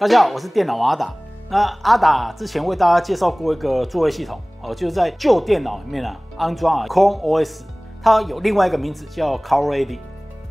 大家好，我是电脑阿达。那阿达之前为大家介绍过一个作业系统哦，就是在旧电脑里面啊安装啊 Chrome OS，它有另外一个名字叫 ColorAD。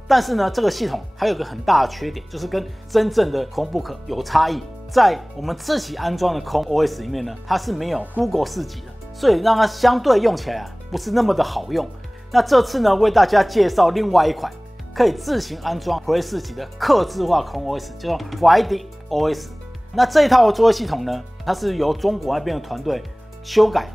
但是呢，这个系统还有个很大的缺点，就是跟真正的 Chromebook 有差异。在我们自己安装的 Chrome OS 里面呢，它是没有 Google 四级的，所以让它相对用起来啊不是那么的好用。那这次呢，为大家介绍另外一款可以自行安装 Play 四级的客制化 Chrome OS，叫做 FID OS。那这一套作业系统呢，它是由中国那边的团队修改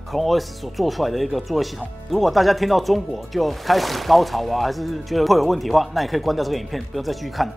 Chrome OS 所做出来的一个作业系统。如果大家听到中国就开始高潮啊，还是觉得会有问题的话，那你可以关掉这个影片，不用再继续看了。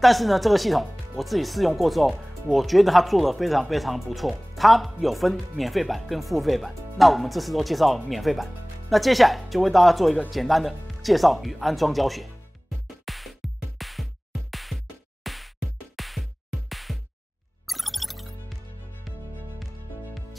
但是呢，这个系统我自己试用过之后，我觉得它做的非常非常不错。它有分免费版跟付费版，那我们这次都介绍免费版。那接下来就为大家做一个简单的介绍与安装教学。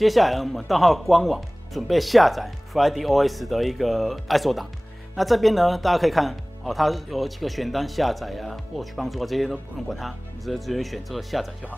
接下来呢我们到它的官网准备下载 Friday OS 的一个 ISO 档。那这边呢，大家可以看哦，它有几个选单下载啊、获取帮助啊，这些都不用管它，你直接直接选这个下载就好。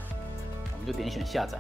我们就点选下载。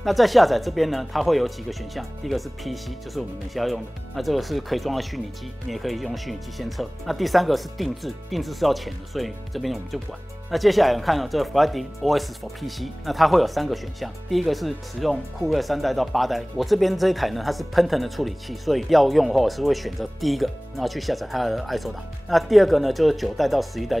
那在下载这边呢，它会有几个选项。第一个是 PC，就是我们等下要用的。那这个是可以装在虚拟机，你也可以用虚拟机先测。那第三个是定制，定制是要钱的，所以这边我们就不管。那接下来我们看到这个 Friday OS for PC，那它会有三个选项。第一个是使用酷睿三代到八代，我这边这一台呢，它是 Pentium 的处理器，所以要用的话，我是会选择第一个，然后去下载它的 ISO 档。那第二个呢，就是九代到十一代。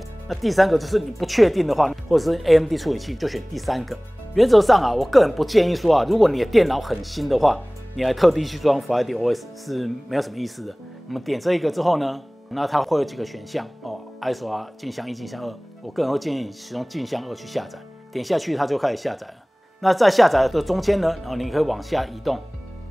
那第三个就是你不确定的话，或者是 AMD 处理器，就选第三个。原则上啊，我个人不建议说啊，如果你的电脑很新的话，你还特地去装 Friday OS 是没有什么意思的。我们点这一个之后呢，那它会有几个选项哦，ISO 啊，镜像一、镜像二。我个人会建议你使用镜像二去下载，点下去它就开始下载了。那在下载的中间呢，然后你可以往下移动，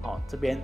哦，这边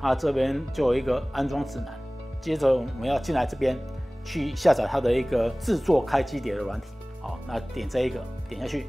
它这边就有一个安装指南。接着我们要进来这边去下载它的一个制作开机碟的软体，好，那点这一个，点下去。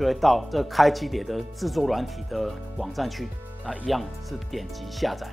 就会到这开机碟的制作软体的网站去，那一样是点击下载，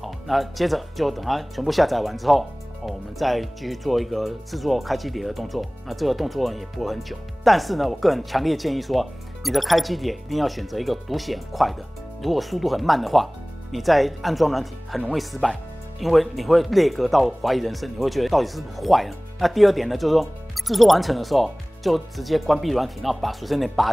哦，那接着就等它全部下载完之后，哦，我们再继续做一个制作开机碟的动作，那这个动作也不会很久，但是呢，我个人强烈建议说，你的开机碟一定要选择一个读写很快的，如果速度很慢的话，你在安装软体很容易失败，因为你会劣格到怀疑人生，你会觉得到底是不是坏了。那第二点呢，就是说制作完成的时候。就直接关闭软体，然后把随身碟拔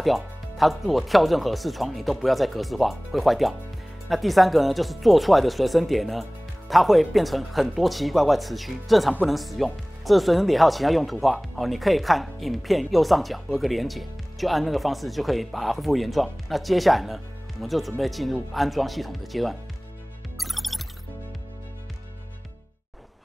掉。它如果跳任何视窗，你都不要再格式化，会坏掉。那第三个呢，就是做出来的随身碟呢，它会变成很多奇奇怪怪词区，正常不能使用。这随身碟还有其他用途话，好，你可以看影片右上角有一个连接，就按那个方式就可以把它恢复原状。那接下来呢，我们就准备进入安装系统的阶段。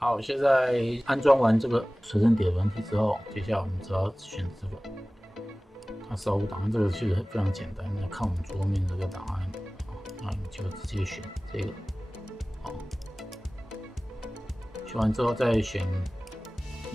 好，现在安装完这个随身碟软体之后，接下来我们只要选这个，它烧档案，这个其实非常简单。你看我们桌面这个档案，那你就直接选这个，好，选完之后再选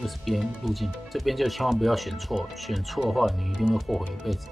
USB 路径，这边就千万不要选错，选错的话你一定会后悔一辈子。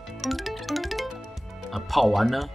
那跑完呢，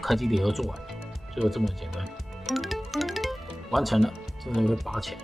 开机碟又做完，就这么简单，完成了。这个会拔起来。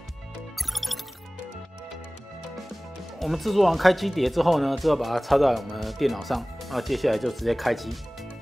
我们制作完开机碟之后呢，之后把它插在我们电脑上，那接下来就直接开机，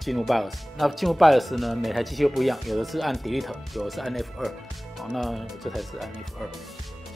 进入 BIOS。那进入 BIOS 呢，每台机器又不一样，有的是按 Delete，有的是按 F2。好，那我这台是按 F2。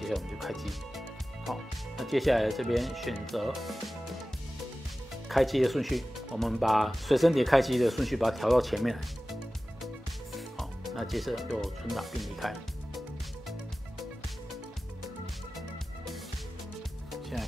接下来我们就开机。好，那接下来这边选择开机的顺序，我们把随身碟开机的顺序把它调到前面来。好，那接着就存档并离开。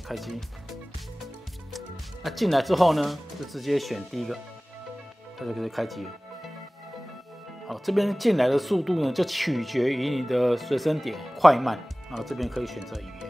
开机，那进来之后呢，就直接选第一个，它就可以开机了。好，这边进来的速度呢，就取决于你的随身点快慢。然后这边可以选择语言，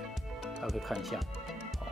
大家可以看一下。好，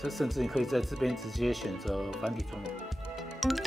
这甚至你可以在这边直接选择繁体中文。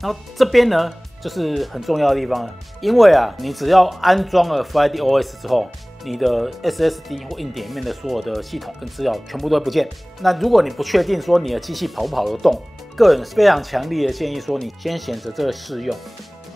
然后这边呢，就是很重要的地方了，因为啊，你只要安装了 fridos 之后。你的 SSD 或硬碟里面的所有的系统跟资料全部都不见。那如果你不确定说你的机器跑不跑得动，个人非常强烈的建议说，你先选择这个试用，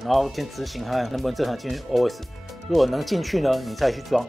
然后先执行看看能不能正常进入 OS。如果能进去呢，你再去装。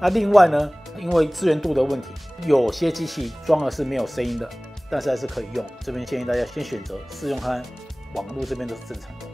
那另外呢，因为资源度的问题，有些机器装的是没有声音的，但是还是可以用。这边建议大家先选择试用看，网络这边都是正常的。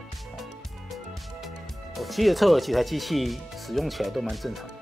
我其实测了几台机器，使用起来都蛮正常的。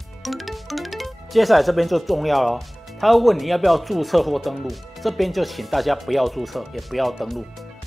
接下来这边就重要了，他会问你要不要注册或登录，这边就请大家不要注册，也不要登录，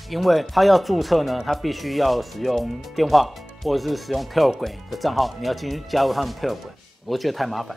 因为他要注册呢，他必须要使用电话或者是使用 Telegram 的账号，你要进去加入他们 Telegram，我觉得太麻烦，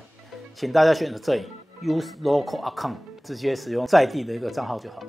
请大家选择这里 Use Local Account，直接使用在地的一个账号就好了。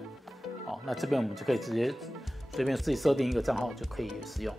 好，那这边我们就可以直接随便自己设定一个账号就可以使用。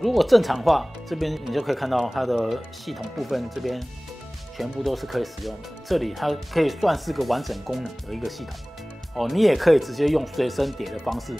如果正常化，这边你就可以看到它的系统部分这边全部都是可以使用的。这里它可以算是个完整功能的一个系统哦。你也可以直接用随身碟的方式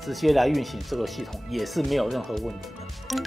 直接来运行这个系统，也是没有任何问题的。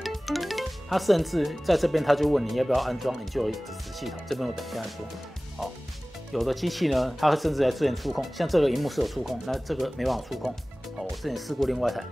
它甚至在这边他就问你要不要安装，你就有子系统。这边我等一下说。好，有的机器呢，它甚至在支援触控，像这个荧幕是有触控，那这个没办法触控。哦，我之前试过另外一台，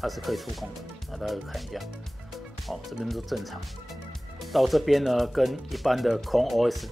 它是可以触控的。那大家看一下，哦，这边都正常。到这边呢，跟一般的 Chrome OS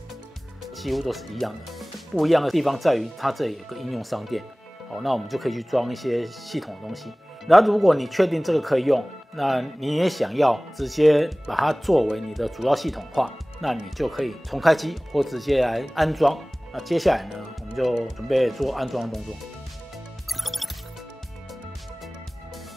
几乎都是一样的。不一样的地方在于，它这里有个应用商店。哦，那我们就可以去装一些系统的东西。然后，如果你确定这个可以用，那你也想要直接把它作为你的主要系统化，那你就可以重开机或直接来安装。那接下来呢，我们就准备做安装的动作。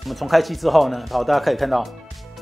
我们重开机之后呢，好，大家可以看到，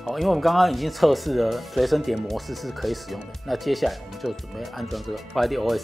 好，因为我们刚刚已经测试了随身碟模式是可以使用的。那接下来我们就准备安装这个 Friday OS，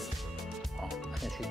好，按下去，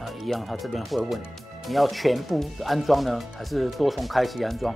那一样，它这边会问你，要全部安装呢，还是多重开机安装？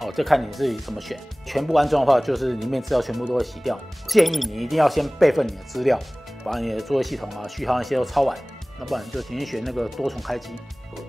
哦，就看你自己怎么选。全部安装的话，就是里面资料全部都会洗掉。建议你一定要先备份你的资料，把你的作业系统啊、续航那些都抄完，那不然就直接选那个多重开机。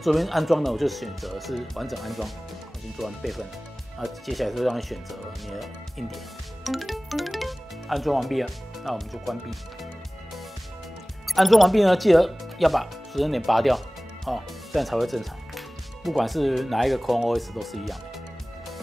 这边安装呢，我就选择是完整安装。已经做完备份了，那接下来就让你选择你的硬碟。安装完毕了，那我们就关闭。安装完毕呢，记得要把时间点拔掉，哦，这样才会正常。不管是哪一个 co os 都是一样的。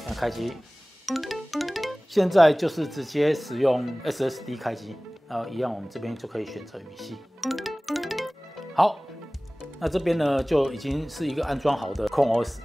那开机，现在就是直接使用 SSD 开机，啊，一样，我们这边就可以选择语系。好，那这边呢就已经是一个安装好的 co OS。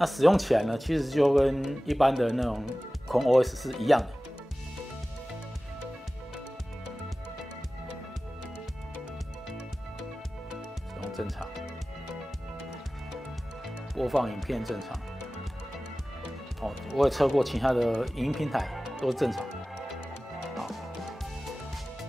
那使用起来呢，其实就跟一般的那种 Chrome OS 是一样的。使用正常，播放影片正常。哦，我也测过其他的影音平台都是正常。好，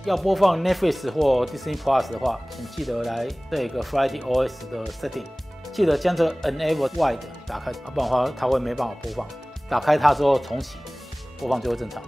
要播放 Netflix 或 Disney Plus 的话，请记得来这一个 Friday OS 的 Setting。记得将这个 Enable Wide 打开，不然话它会没办法播放。打开它之后重启，播放就会正常。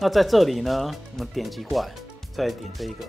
那在这里呢，我们点击过来，再点这一个，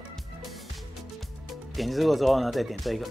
点击这个之后呢，再点这一个，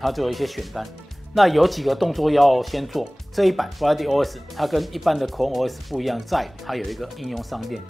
它就有一些选单。那有几个动作要先做。这一版 Wide OS 它跟一般的 Chrome OS 不一样，在它有一个应用商店。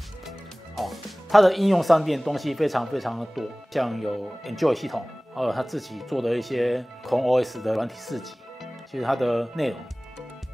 哦，它的应用商店东西非常非常的多，像有 Enjoy 系统，还有它自己做的一些 Chrome OS 的软体四级，其实它的内容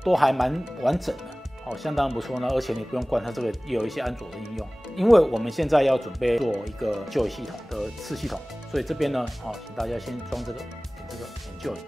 都还蛮完整的，哦，相当不错呢。而且你不用管它这个有一些安卓的应用，因为我们现在要准备做一个 Enjoy 系统的次系统，所以这边呢，好，请大家先装这个，点这个 Enjoy，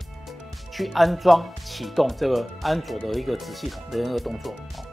去安装启动这个安卓的一个子系统的那个动作，哦。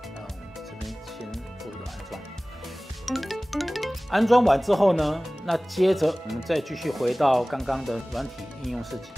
安装完之后呢，那接着我们再继续回到刚刚的软体应用市集。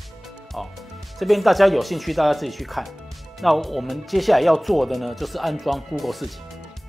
哦，这边大家有兴趣，大家自己去看。那我们接下来要做的呢，就是安装 Google 市集，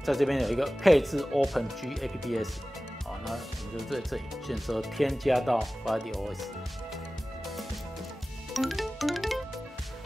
在这边有一个配置 Open G A P P S。好，那我们就在这里选择添加到 Friday OS，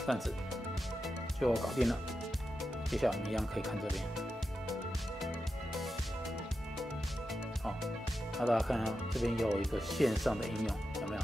这样子就搞定了。接下来我们一样可以看这边。那大家看啊，这边有一个线上的应用，有没有？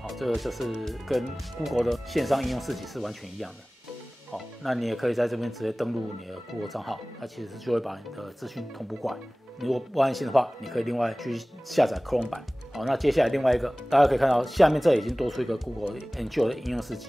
好，这个就是跟 Google 的线上应用市集是完全一样的。好，那你也可以在这边直接登录你的 Google 账号，它其实就会把你的资讯同步过来。如果不安心的话，你可以另外去下载 Chrome 版。好，那接下来另外一个，大家可以看到下面这已经多出一个 Google Enjoy 的应用四级。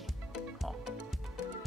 好，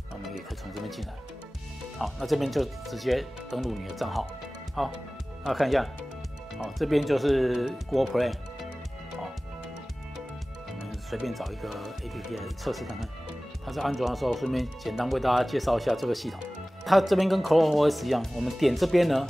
那我们也可以从这边进来。好，那这边就直接登录你的账号。好，大家看一下。哦，这边就是 Google Play。好，我们随便找一个 APP 来测试看看。它是安装的时候，顺便简单为大家介绍一下这个系统。它这边跟 Chrome OS 一样，我们点这边呢，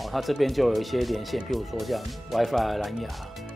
哦，它这边就有一些连线，譬如说像 WiFi、蓝牙。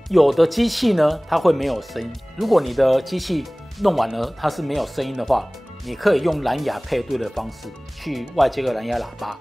有的机器呢，它会没有声音。如果你的机器弄完了，它是没有声音的话，你可以用蓝牙配对的方式去外接个蓝牙喇叭，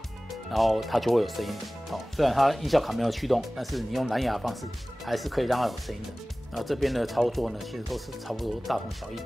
然后它就会有声音。好，虽然它音效卡没有驱动，但是你用蓝牙方式还是可以让它有声音的。然后这边的操作呢，其实都是差不多大同小异。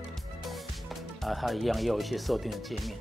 啊，它一样也有一些设定的界面。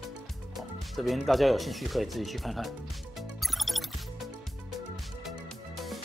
好，这边大家有兴趣可以自己去看看。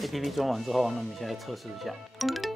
A P P 装完之后，那我们现在测试一下。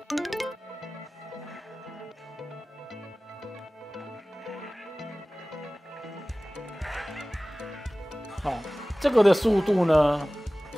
这个的速度呢，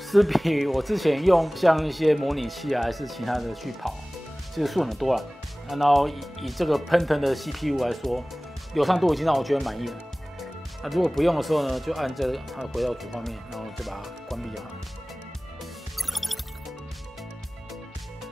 是比我之前用像一些模拟器啊，还是其他的去跑，这个速很多了。然后以以这个喷腾的 C P U 来说，流畅度已经让我觉得满意了。那如果不用的时候呢，就按这它回到主画面，然后就把它关闭就好。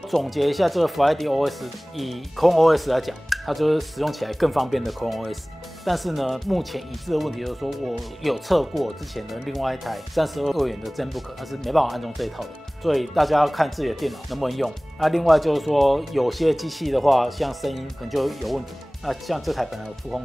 总结一下，这个 f r i d y OS，以 Chrome OS 来讲，它就是使用起来更方便的 Chrome OS。但是呢，目前已知的问题就是说，我有测过之前的另外一台三十二元的 ZenBook，它是没办法安装这一套的。所以大家要看自己的电脑能不能用。那另外就是说，有些机器的话，像声音可能就有问题。那像这台本来有触控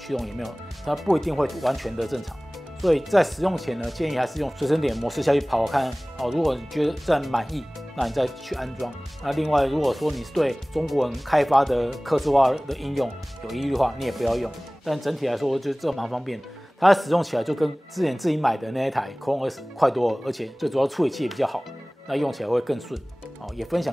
驱动也没有，它不一定会完全的正常。所以在使用前呢，建议还是用随身点模式下去跑看。哦，如果你觉得这样满意。那你再去安装。那另外，如果说你是对中国人开发的刻字化的应用有疑虑的话，你也不要用。但整体来说，就这蛮方便。它使用起来就跟之前自己买的那一台 Chrome OS 快多了，而且最主要处理器也比较好，那用起来会更顺。哦，也分享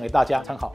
给大家参考。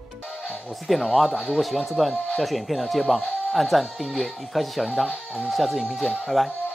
我是电脑王阿达，如果喜欢这段教学影片呢，记得按赞、订阅，以开启小铃铛。我们下次影片见，拜拜。